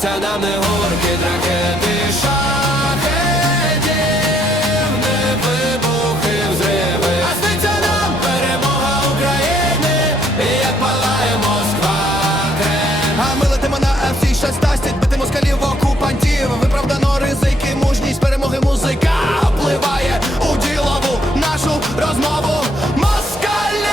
Обіцяй нам не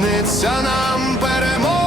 присниться нам перемога.